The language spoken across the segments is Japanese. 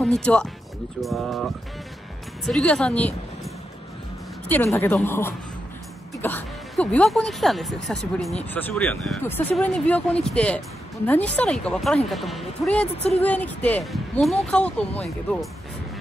こんにちはこんにちは。釣り具屋さんに来てるんだけどもてか今日琵琶湖に来たんですよ久しぶりに久しぶりやね。今日久しぶりに琵琶湖に来てもう何したらいいか分からへんかったもんでとりあえず釣り具屋に来て物を買おうと思うんやけど、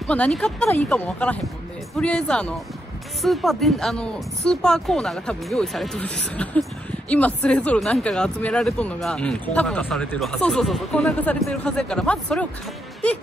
まあ、何買ったらいいかも分からへんもんでとりあえずあのスーパーでんあのスーパーコーナーが多分用意されとるんですよ 今釣れとるなんかが集められとるのが、うん、高多分型されてるはず。そうそうそうそうコーナー化されてるはずやからまずそれを買って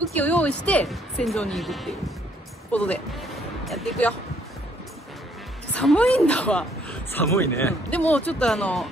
武器を用意して戦場に行くっていうことでやっていくよ。寒いんだわ、寒いね。うん。でもちょっとあの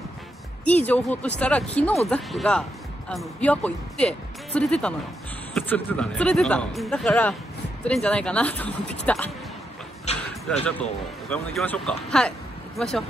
いい情報としたら昨日ザックがあの琵琶湖行って釣れてたのよ。釣れてたね。釣れてた、うん。うんだから釣れんじゃないかなと思ってきた。じゃあちょっとお買い物行きましょうか。はい。行きましょう。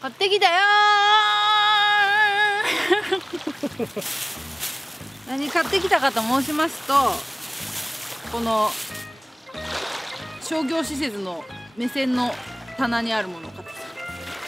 買ってきたよー 何買ってきたかと申しますとこの商業施設の目線の棚にあるものを買ってきた。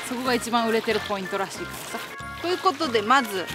そこが一番売れてるポイントらしいからさ。ということでまず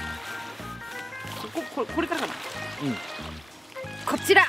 こここれこれからかな。うん。こちら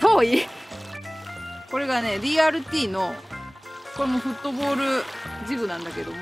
遠い。これがね DRT のこれもフットボールジグなんだけども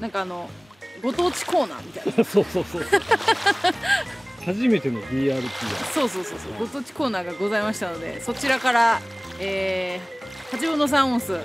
なんかあのご当地コーナーみたいな。そうそうそう。初めての DRT だ。そうそうそうそう。ご当地コーナーがございましたのでそちらからえー、8分の3オンス。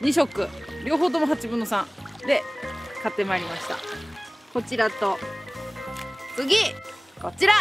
2色。両方とも8分の3で買ってまいりました。こちらと次。こちら。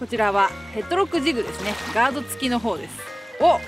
こちらはヘッドロックジグですね。ガード付きの方です。を、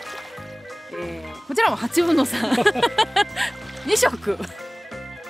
えーこちらも8分の32 色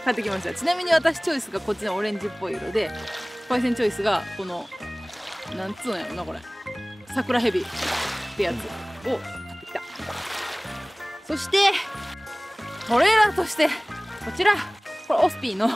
買ってきました。ちなみに私チョイスがこっちのオレンジっぽい色でパイセンチョイスがこのなんつうんやろなこれ。桜ヘビってやつを買ってきた。そしてトレーラーとしてこちら。これオスピーの。オス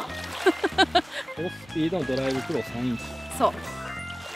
ピードのドライブプロ3インチ。そう。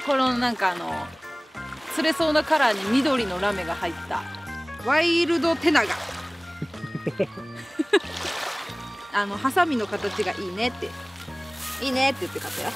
このなんかあの釣れそうなカラーに緑のラメが入った。ワイルドテナガ あのハサミの形がいいねって。いいねって言って買ったよ。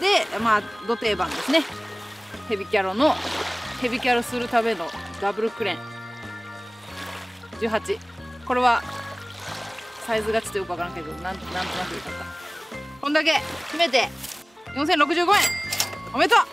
でまあド定番ですね。ヘビキャロのヘビキャロするためのダブルクレーン。18これはサイズがちょっとよくわからんけどなんなんとなくよかった。こんだけ決めて。4065円。おめでとう。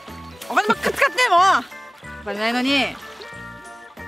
お金ばっか使っても。うお金ないのに。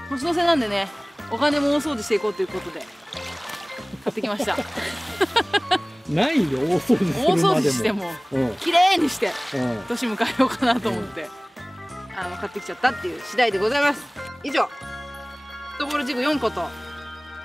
年の瀬なんでね。お金も大掃除していこうということで。買ってきましたないよ、大掃除大掃。除してもうん。綺麗にしてうん。年迎えようかなと思って、あの買ってきちゃったっていう次第でございます以上フットボールジグ4個と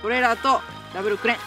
トレーラーとダブルクレーン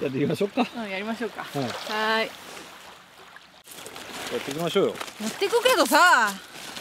やっていきましょうか。うんやりましょうかはい。やっていきましょうよ。やってくけどさ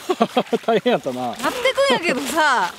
大変やったな。やってくんやけどさ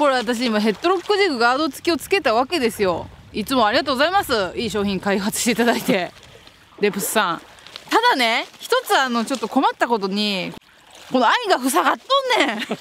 これ私今ヘッドロックジグガード付きをつけたわけですよ。いつもありがとうございます。いい商品開発していただいて。レプスさん。ただね一つあのちょっと困ったことにこの愛が塞がっとんねん。糸通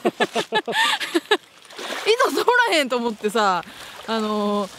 らへんと思ってさあのー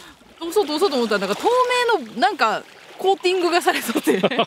通そう通そうと思ったらなんか透明のなんかコーティングがされとって 穴がなか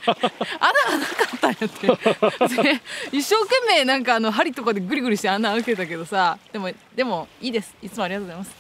ったんやってで一生懸命なんかあの針とかでグリグリして穴開けたけどさでもでもいいですいつもありがとうございます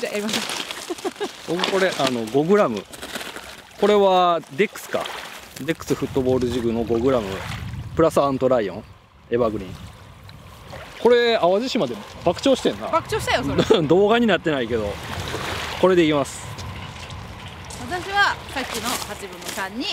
じゃあやりましょ僕これ、あの、5グラム。これは、デックスか。デックスフットボールジグの5グラム。プラスアントライオン。エバーグリーン。これ、淡路島で爆笑してんなう。爆笑したよそれ 動画になってないけど、これでいきます。私はさっきの8分の3に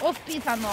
オスピーさんの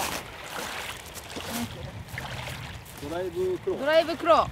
ドライブプロ。ドライブクロー。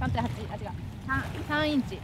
3.8あ違う。3, 3インチ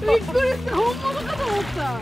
びっくりした。本物かと思った。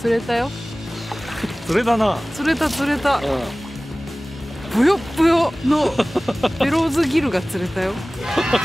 釣れたよ。それだな。釣れた釣れた。うん。ぷよぷよのペローズギルが釣れたよ。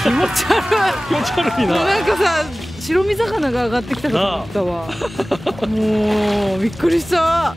気持ち悪気持ち悪いいもうなんかさ白身魚が上がってきたかと思ったわ。もうびっくりした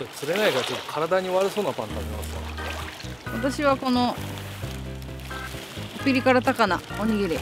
ちょっと釣れないからちょっと体に悪そうなパン食べますわ。私はこのピリ辛高菜おにぎり。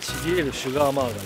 ちぎれるシュガーマーガリ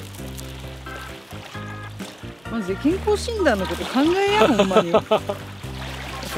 ン。マジで健康診断のこと考えやほんまに。オタ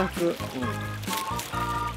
ク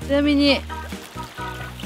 ちなみに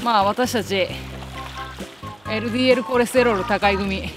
まあ私たち LDL コレステロール高い組。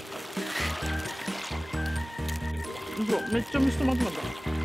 めっちゃ虫とまったどこに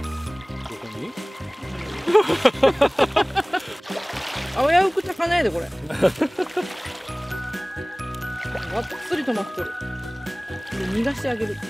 危うく高ないでこれ。がっつり止まっとる。で逃がしてあげる。で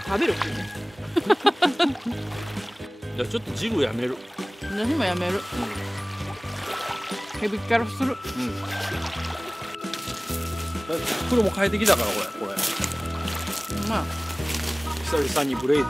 食べるっていうねじゃあちょっとジグやめる。私もやめる。ヘビキャラする。うん。袋も変えてきたからこれ。これ。まあ。久々にブレイズ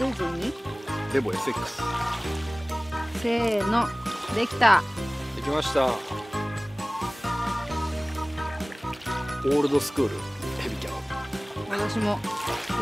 どうぞにレボ SX せーの。できた。できました。オールドスクール。ヘビキャラ私も。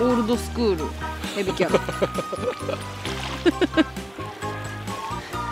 オールドスクール。ヘビキャラ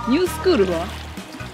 ニュースクールは？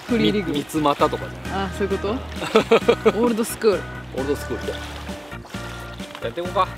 フリーリーグ三つ股とかじゃない。あそういうこと？オールドスクール。オールドスクールやっていこうか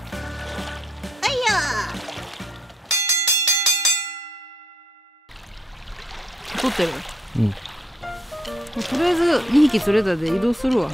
撮ってる。うん。とりあえず2匹釣れたで移動するわ。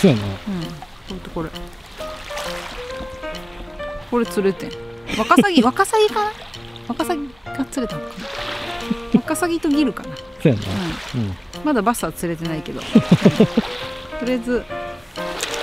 そうやな。うん。これとこれ。これ釣れてん。ワカサギ ワカサギかな？ワカサギが釣れたのかな？ワカサギとギルかな？そうやな。うん。うん。まだバスは釣れてないけど。とりあえず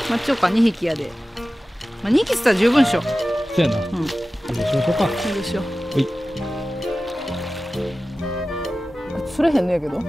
まあちょうか2匹やで、まあ、2匹釣ったら十分っしょ。そうやな。うん。どうしましょうか。どうしよう。はい釣れへんのやけど。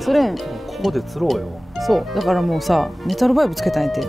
釣れん。ここで釣ろうよ。そう。だからもうさメタルバイブつけたんやて。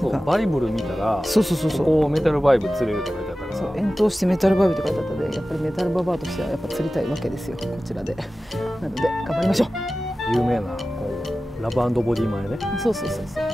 そうバイブル見たらそうそうそうそう。ここをメタルバイブ釣れるって書いてあったから。そう遠投してメタルバイブって書いてあったのでやっぱりメタルババアとしてはやっぱ釣りたいわけですよ。こちらで。なので頑張りましょ有名なこうラブボディ前ね。うそうそうそうそう。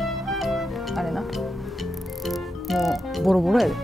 あれな。もうボロボロやで。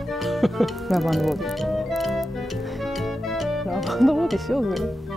ラブボディ。ラブボディしようぜ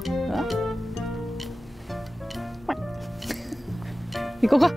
行こうか。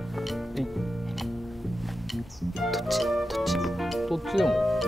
い。どっち？どっち？どっちでも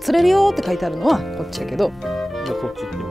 釣れるよって書いてあるのはこっちやけど。じゃあそっち行ってみる？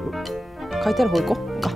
書いてある方行こう。か。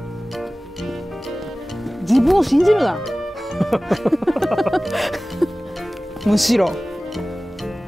自分を信じるな。むしろ。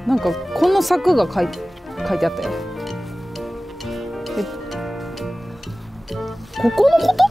なんかこの柵が書い書いてあったよ。えここのこと？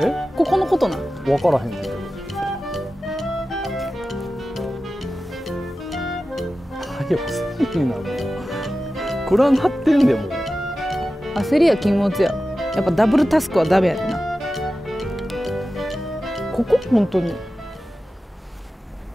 え？ここのことな分からへんねんけど早すぎるなもう暗なってんでもう。焦りや禁物や。やっぱダブルタスクはダメやでな。ここ本当に。い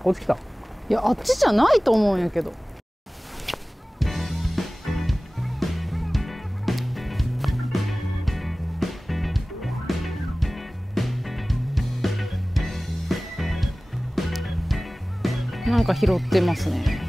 こっち来た。やあっちじゃないと思うんやけど。なんか拾ってますね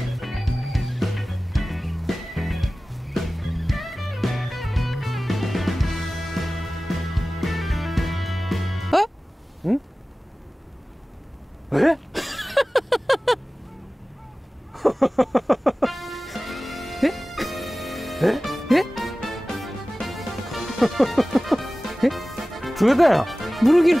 釣れたやんブル。ーギル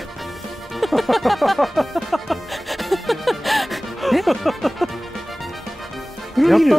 ブル。ーギル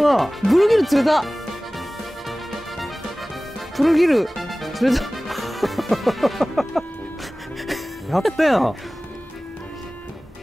ブルーギル釣れた。ブルーギル。釣れた。やったやん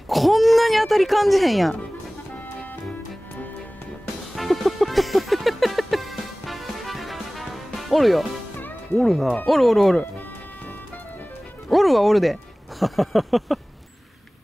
こんなに当たり感じへんやん。おるよ。おるな。おるおるおる。おるはおるで。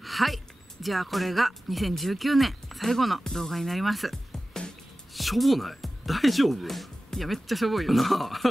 はい。じゃあこれが2019年最後の動画になります。しょぼない？大丈夫？いやめっちゃしょぼいよ。なあ。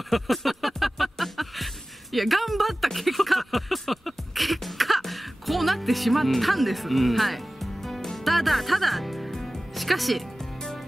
いや頑張った結果 結果こうなってしまったんです、うんうんはい。ただただしかし、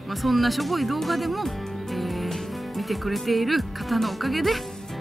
まあ、そんなしょぼい動画でも、えー見てくれている方のおかげでと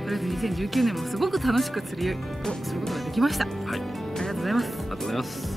りあえず2019年もすごく楽しく釣りをすることができました。はい。ありがとうございます。ありがとうございます。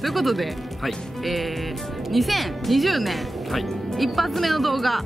ということで、はい。えー2020年はい。一発目の動画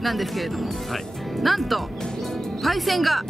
なんですけれどもはい。なんとパイセンが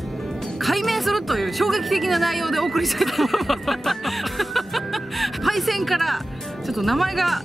解明するという衝撃的な内容でお送りしたいと思います。パイセンからちょっと名前が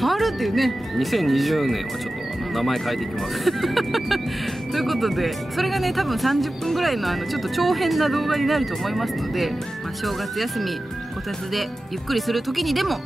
変わるっていうね。2020年はちょっと名前変えていきます。ということでそれがね多分30分ぐらいのあのちょっと長編な動画になると思いますので、まあ、正月休みこたつでゆっくりする時にでも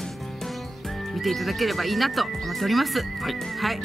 見ていただければいいなと思っております。はい。はい。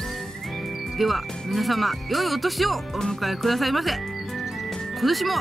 では皆様良いお年をお迎えくださいませ。今年も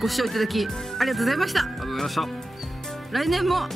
ご視聴いただきありがとうございました。ありがとうございました。来年も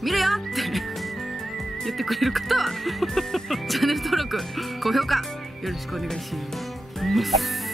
見るよって 言ってくれる方は チャンネル登録高評価よろしくお願いします。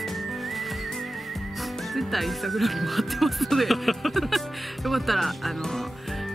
Twitter、Instagram も貼ってますので よかったらあの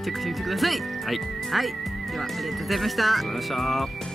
チェックしてみてください。はい。ありはい。ではありがとうございました。がとうございました